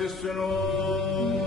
بسنون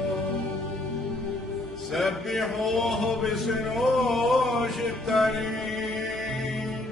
سبحوه بسنوش الترين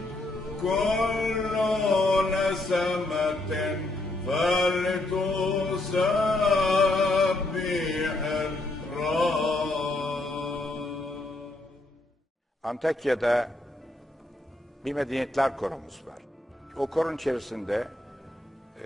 كل نسمة فلتسبح الرب Antakya'da bir medeniyetler korumuz var. O korun içerisinde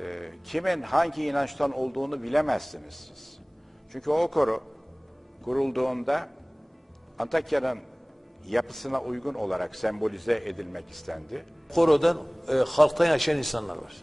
e, kimin hangi inançtan olduğunu bilemezsiniz siz. Çünkü o koru kurulduğunda Antakya'nın yapısına uygun olarak sembolize edilmek istendi. Koro'dan e, halkta yaşayan insanlar var.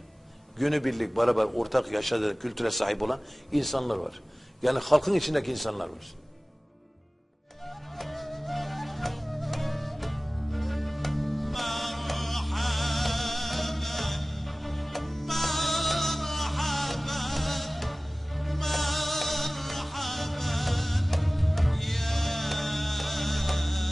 Günübirlik beraber ortak yaşadığı kültüre sahip olan insanlar var. Yani halkın içindeki insanlar var.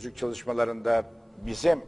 Müzik çalışmalarında bizim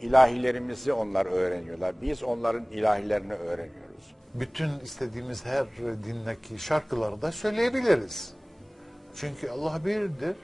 ilahilerimizi onlar öğreniyorlar. Biz onların ilahilerini öğreniyoruz. bütün istediğimiz her dindeki şarkıları da söyleyebiliriz. Çünkü Allah birdir.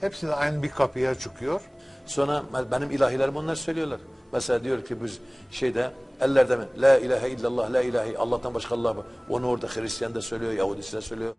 Hepsi de aynı bir kapıya çıkıyor. Sonra benim ilahilerim onlar söylüyorlar. Mesela diyor ki biz şeyde ellerde mi? La ilahe illallah, la ilahe Allah'tan başka Allah var. Onu orada Hristiyan da söylüyor, Yahudisi de söylüyor.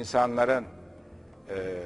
İnsanların e,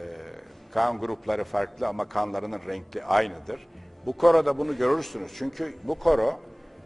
kan grupları farklı ama kanlarının renkli aynıdır. Bu koroda bunu görürsünüz. Çünkü bu koro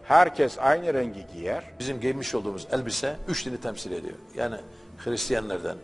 herkes aynı rengi giyer. Bizim giymiş olduğumuz elbise üç dini temsil ediyor. Yani Hristiyanlardan,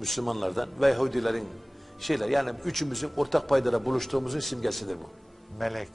Müslümanlardan ve Yahudilerin şeyler. Yani üçümüzün ortak paydada buluştuğumuzun simgesidir bu. Melek.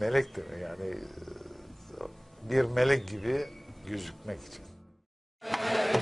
Melek de yani e, bir melek gibi gözükmek için. Bu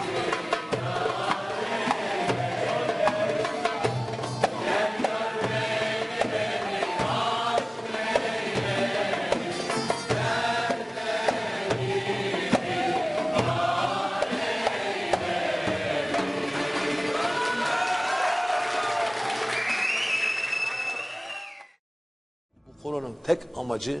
konunun tek amacı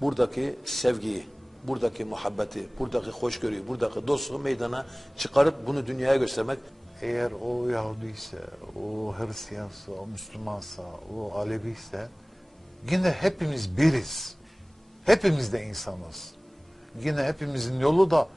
buradaki sevgiyi, buradaki muhabbeti, buradaki hoşgörüyü, buradaki dostluğu meydana çıkarıp bunu dünyaya göstermek. Eğer o Yahudiyse, o Hristiyansa, o Müslümansa, o Aleviyse yine hepimiz biriz. Hepimiz de insanız. Yine hepimizin yolu da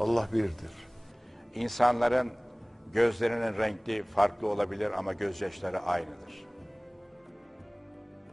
Allah birdir. İnsanların gözlerinin renkli farklı olabilir ama gözyaşları aynıdır.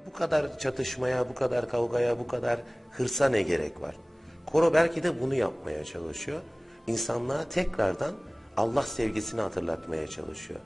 Bu kadar çatışmaya, bu kadar kavgaya, bu kadar hırsa ne gerek var? Koro belki de bunu yapmaya çalışıyor. İnsanlığa tekrardan Allah sevgisini hatırlatmaya çalışıyor.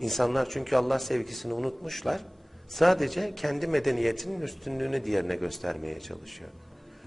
İnsanlar çünkü Allah sevgisini unutmuşlar. Sadece kendi medeniyetinin üstünlüğünü diğerine göstermeye çalışıyor.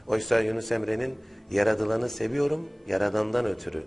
Oysa Yunus Emre'nin yaradılanı seviyorum, yaradandan ötürü.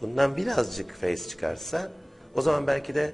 Bundan birazcık feyz çıkarsa o zaman belki de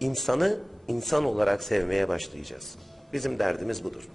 insanı insan olarak sevmeye başlayacağız. Bizim derdimiz budur.